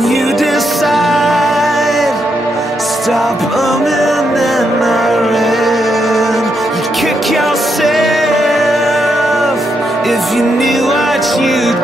You decide? Stop a minute, You'd kick yourself if you knew what you'd